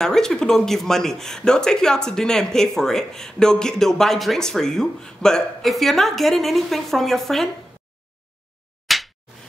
Now, rich people don't give money. They'll take you out to dinner and pay for it. They'll get, they'll buy drinks for you. But if you're not getting anything from your friend,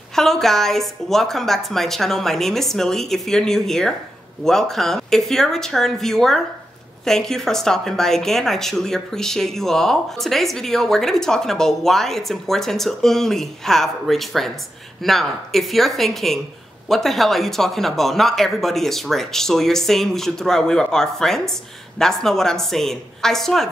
hello guys, welcome back to my channel. My name is Millie. If you're new here, welcome. If you're a return viewer, Thank you for stopping by again. I truly appreciate you all. Today's video, we're gonna be talking about why it's important to only have rich friends. Now, if you're thinking, what the hell are you talking about? Not everybody is rich. So you're saying we should throw away our friends? That's not what I'm saying. I saw a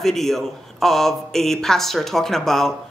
video of a pastor talking about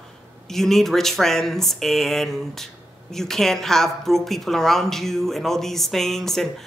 you need rich friends and you can't have broke people around you and all these things. And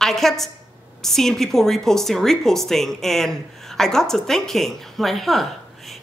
I kept seeing people reposting, reposting, and I got to thinking, like, huh,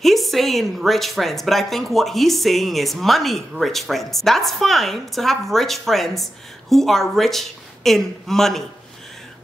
He's saying rich friends, but I think what he's saying is money rich friends. That's fine to have rich friends who are rich in money.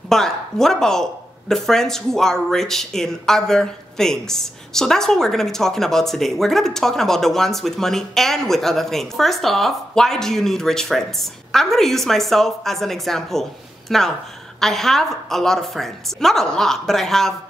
But what about the friends who are rich in other things? So that's what we're going to be talking about today. We're going to be talking about the ones with money and with other things. First off, why do you need rich friends? I'm going to use myself as an example. Now, I have a lot of friends. Not a lot, but I have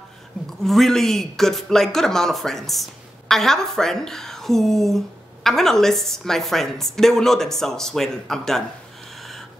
really good, like good amount of friends. I have a friend who, I'm gonna list my friends. They will know themselves when I'm done.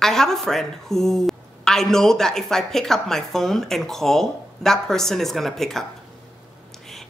I have a friend who I know that if I pick up my phone and call, that person is gonna pick up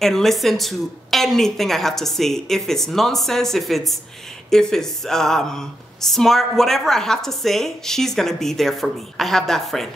and listen to anything I have to say. If it's nonsense, if it's, if it's um, smart, whatever I have to say, she's gonna be there for me. I have that friend.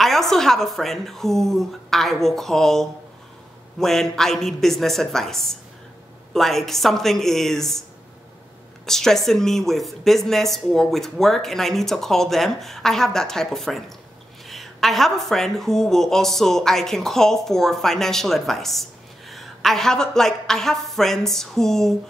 I also have a friend who I will call when I need business advice. Like something is stressing me with business or with work and I need to call them. I have that type of friend. I have a friend who will also, I can call for financial advice. I have, a, like, I have friends who,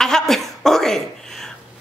I have, okay,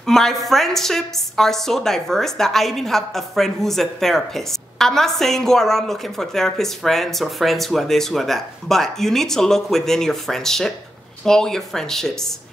my friendships are so diverse that I even have a friend who's a therapist. I'm not saying go around looking for therapist friends or friends who are this, who are that, but you need to look within your friendship, all your friendships,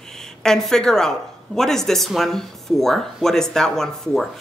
and figure out what is this one for? What is that one for?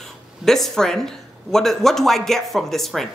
This friend, what, what do I get from this friend?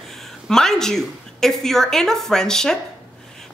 Mind you, if you're in a friendship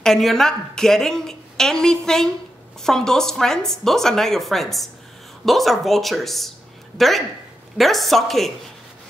and you're not getting anything from those friends, those are not your friends. Those are vultures. They're, they're sucking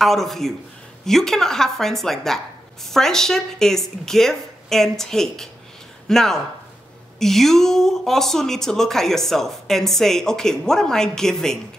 out of you. You cannot have friends like that. Friendship is give and take. Now, you also need to look at yourself and say, okay, what am I giving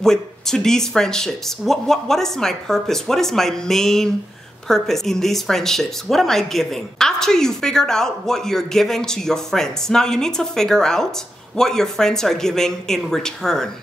with to these friendships? What what what is my purpose? What is my main purpose in these friendships? What am I giving? After you figured out what you're giving to your friends, now you need to figure out what your friends are giving in return.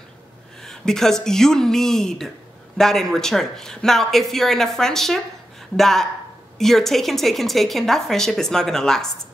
Because you need that in return. Now, if you're in a friendship that you're taking, taking, taking, that friendship is not gonna last.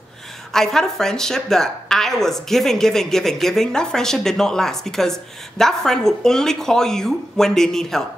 I've had a friendship that I was giving, giving, giving, giving. That friendship did not last because that friend will only call you when they need help.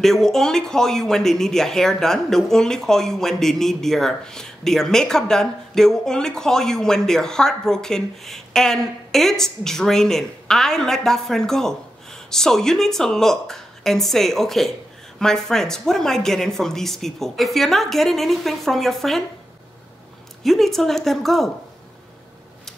They will only call you when they need their hair done. They will only call you when they need their, their makeup done. They will only call you when they're heartbroken. And it's draining. I let that friend go. So you need to look and say, okay, my friends, what am I getting from these people? If you're not getting anything from your friend, you need to let them go.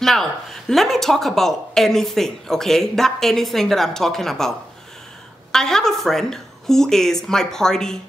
Now, let me talk about anything, okay? That anything that I'm talking about. I have a friend who is my party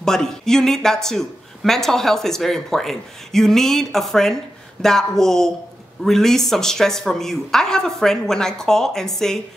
buddy. You need that too. Mental health is very important. You need a friend that will release some stress from you. I have a friend when I call and say,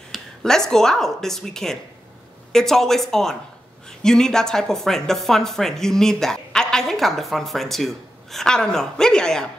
let's go out this weekend. It's always on. You need that type of friend, the fun friend. You need that. I, I think I'm the fun friend too. I don't know. Maybe I am.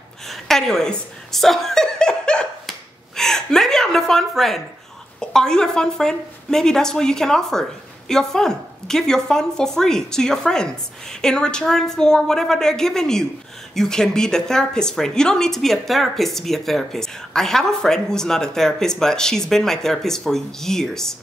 Anyways, so maybe I'm the fun friend. Are you a fun friend? Maybe that's what you can offer. Your fun. Give your fun for free to your friends in return for whatever they're giving you. You can be the therapist friend. You don't need to be a therapist to be a therapist. I have a friend who's not a therapist, but she's been my therapist for years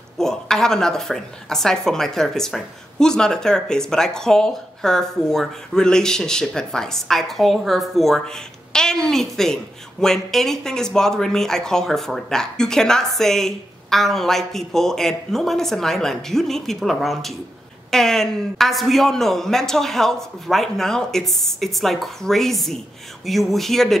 well, I have another friend, aside from my therapist friend, who's not a therapist, but I call her for relationship advice. I call her for anything. When anything is bothering me, I call her for that. You cannot say, I don't like people, and no man is an island. You need people around you. And as we all know, mental health right now, it's it's like crazy. You will hear the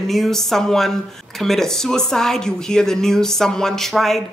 news someone committed suicide, you will hear the news someone tried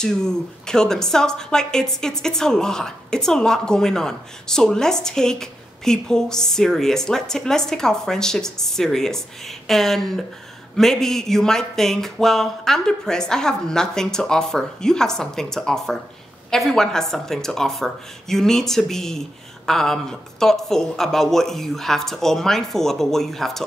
to kill themselves. Like it's it's it's a lot. It's a lot going on. So let's take people serious. Let ta let's take our friendships serious. And maybe you might think, well, I'm depressed. I have nothing to offer. You have something to offer. Everyone has something to offer. You need to be um, thoughtful about what you have to, or mindful about what you have to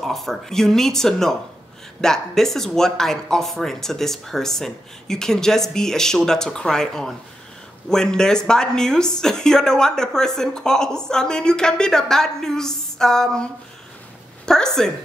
offer. You need to know that this is what I'm offering to this person. You can just be a shoulder to cry on. When there's bad news, you're the one the person calls. I mean, you can be the bad news um, person.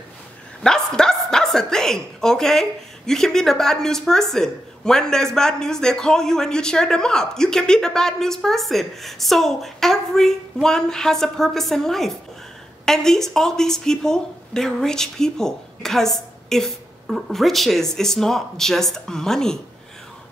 That's that's that's a thing, okay? You can be the bad news person. When there's bad news, they call you and you cheer them up. You can be the bad news person. So everyone has a purpose in life. And these all these people, they're rich people. Because if riches is not just money,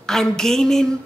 I'm gaining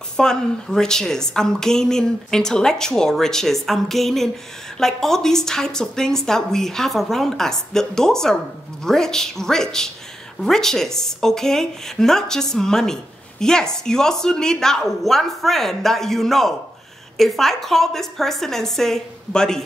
fun riches. I'm gaining intellectual riches. I'm gaining like all these types of things that we have around us. Th those are rich, rich riches, okay? Not just money. Yes, you also need that one friend that you know. If I call this person and say, buddy,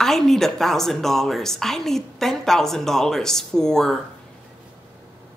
I need a thousand dollars. I need ten thousand dollars for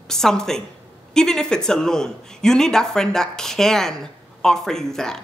something. Even if it's a loan, you need that friend that can offer you that.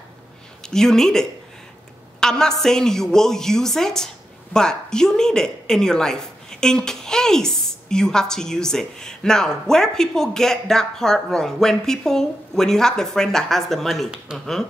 You need it. I'm not saying you will use it, but you need it in your life in case you have to use it. Now, where people get that part wrong, when people, when you have the friend that has the money, mm -hmm,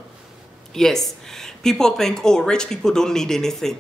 yes, people think, oh, rich people don't need anything.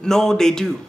No, they do.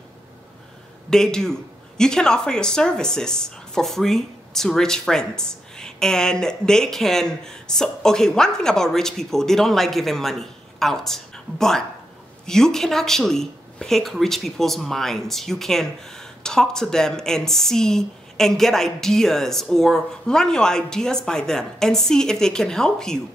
They do. You can offer your services for free to rich friends. And they can, so, okay, one thing about rich people, they don't like giving money out. But you can actually pick rich people's minds. You can talk to them and see and get ideas or run your ideas by them and see if they can help you.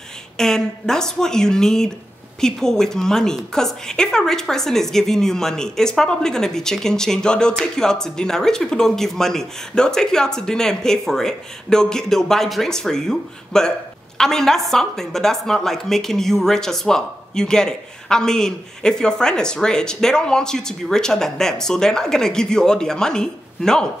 And that's what you need people with money. Because if a rich person is giving you money, it's probably going to be chicken change or they'll take you out to dinner. Rich people don't give money. They'll take you out to dinner and pay for it. They'll get, they'll buy drinks for you. But I mean, that's something, but that's not like making you rich as well. You get it? I mean, if your friend is rich, they don't want you to be richer than them. So they're not going to give you all their money. No,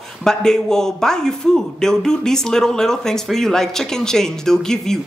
but they will buy you food. They'll do these little, little things for you, like chicken change, they'll give you.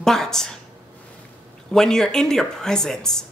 But when you're in their presence,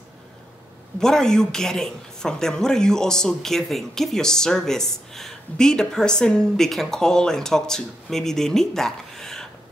what are you getting from them? What are you also giving? Give your service. Be the person they can call and talk to. Maybe they need that.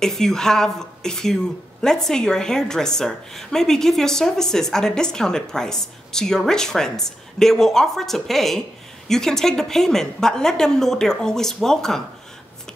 If you have, if you Let's say you're a hairdresser. Maybe give your services at a discounted price to your rich friends. They will offer to pay. You can take the payment, but let them know they're always welcome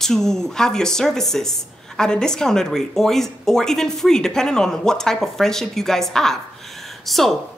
to have your services at a discounted rate or, is, or even free, depending on what type of friendship you guys have. So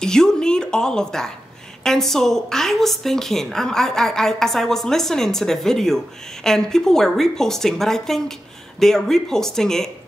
you need all of that. And so I was thinking, um, I, I, I, as I was listening to the video, and people were reposting, but I think they are reposting it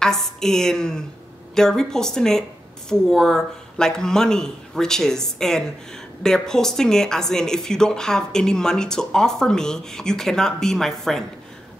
as in they're reposting it for like money riches and they're posting it as in if you don't have any money to offer me you cannot be my friend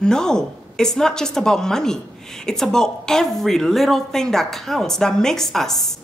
no it's not just about money. It's about every little thing that counts that makes us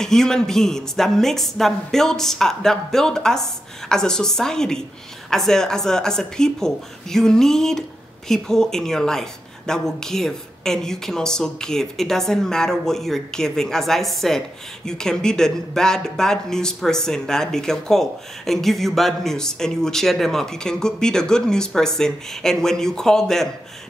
human beings that makes that builds uh, that build us as a society as a as a as a people. You need people in your life that will give and you can also give. It doesn't matter what you're giving. As I said, you can be the bad bad news person that they can call and give you bad news and you will cheer them up. You can be the good news person and when you call them,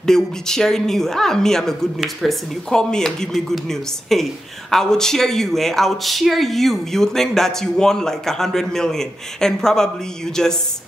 they will be cheering you. Ah, me, I'm a good news person. You call me and give me good news. Hey, I will cheer you. Eh? I will cheer you. You think that you won like a hundred million and probably you just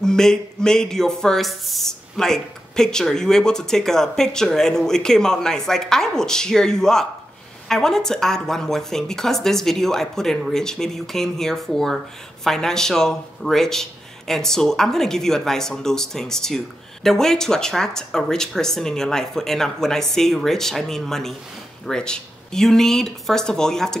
made made your first like picture. You were able to take a picture and it came out nice. Like, I will cheer you up. I wanted to add one more thing because this video I put in rich. Maybe you came here for financial rich. And so I'm going to give you advice on those things too. The way to attract a rich person in your life, and when I say rich, I mean money rich. You need, first of all, you have to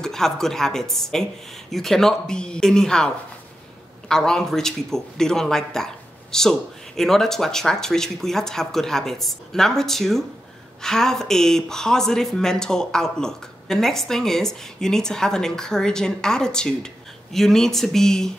have good habits. Okay? You cannot be anyhow around rich people. They don't like that. So, in order to attract rich people, you have to have good habits. Number two, have a positive mental outlook. The next thing is you need to have an encouraging attitude. You need to be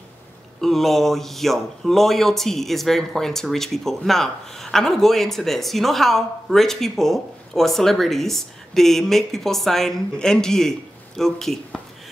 loyal. Loyalty is very important to rich people. Now, I'm going to go into this. You know how rich people or celebrities, they make people sign NDA. Okay.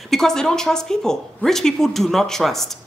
Because they don't trust people. Rich people do not trust.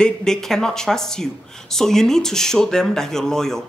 They, they cannot trust you. So you need to show them that you're loyal.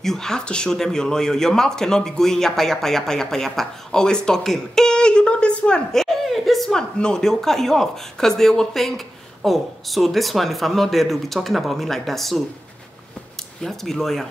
You have to show them you're loyal. Your mouth cannot be going yappa, yappa, yappa, yappa, yappa. Always talking. Hey, you know this one. Hey, this one. No, they will cut you off. Because they will think, oh, so this one, if I'm not there, they'll be talking about me like that. So you have to be loyal.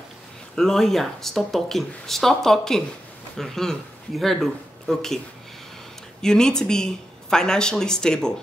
Loyal. Stop talking. Stop talking. Mm -hmm. You heard though? Okay. You need to be financially stable.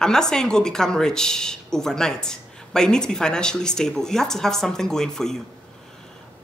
I'm not saying go become rich overnight, but you need to be financially stable. You have to have something going for you.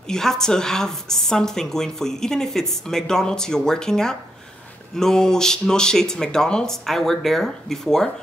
You have to have something going for you. Even if it's McDonald's you're working at, no, no shade to McDonald's. I worked there before.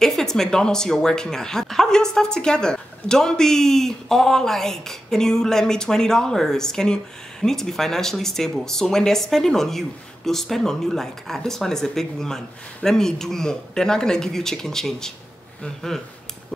If it's McDonald's you're working at, have, have your stuff together. Don't be all like, can you lend me $20? Can you, you need to be financially stable. So when they're spending on you, they'll spend on you like, ah, this one is a big woman. Let me do more. They're not gonna give you chicken change. Mm -hmm.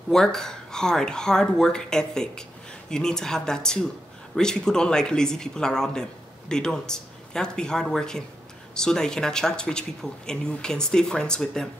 Work hard, hard work ethic. You need to have that too. Rich people don't like lazy people around them. They don't. You have to be hardworking so that you can attract rich people and you can stay friends with them.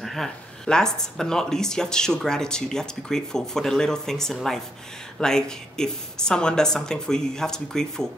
Uh -huh. Last but not least, you have to show gratitude. You have to be grateful for the little things in life. Like if someone does something for you, you have to be grateful.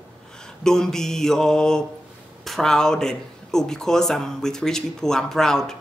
Don't be all proud and, oh, because I'm with rich people, I'm proud.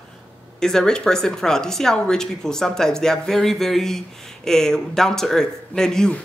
Is a rich person proud? You see how rich people sometimes they are very, very uh, down to earth. Then you,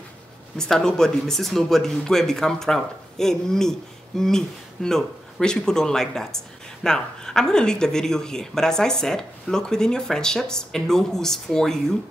Mr. Nobody, Mrs. Nobody, you go and become proud. Hey, me, me. No, rich people don't like that. Now, I'm going to leave the video here, but as I said, look within your friendships and know who's for you.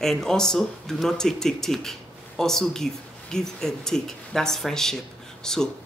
And also, do not take, take, take. Also give, give and take. That's friendship. So,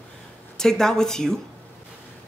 take that with you.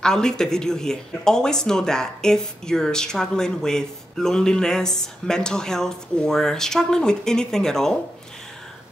I'll leave the video here. And always know that if you're struggling with loneliness, mental health, or struggling with anything at all,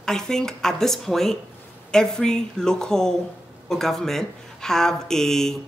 I think at this point, every local or government have a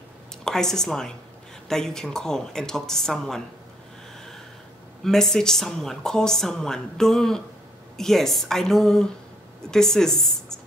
crisis line that you can call and talk to someone. Message someone, call someone. Don't, yes, I know this is,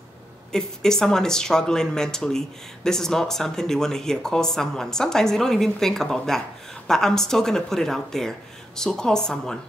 if, if someone is struggling mentally, this is not something they want to hear. Call someone. Sometimes they don't even think about that, but I'm still going to put it out there. So call someone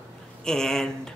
and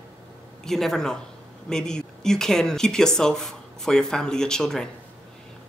you never know. Maybe you, you can keep yourself for your family, your children,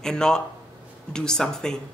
and not do something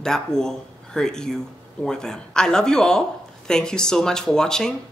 that will hurt you or them. I love you all. Thank you so much for watching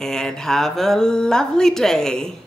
and have a lovely day.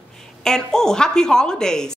And oh, happy holidays.